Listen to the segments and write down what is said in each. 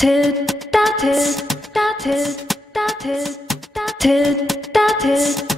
Tut da tut da tut da tit da tit da tit.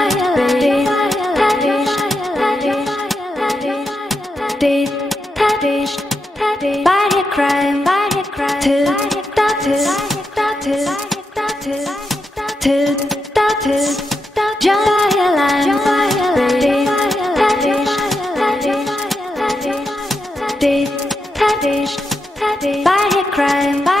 By hate crime, By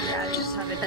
I just have it.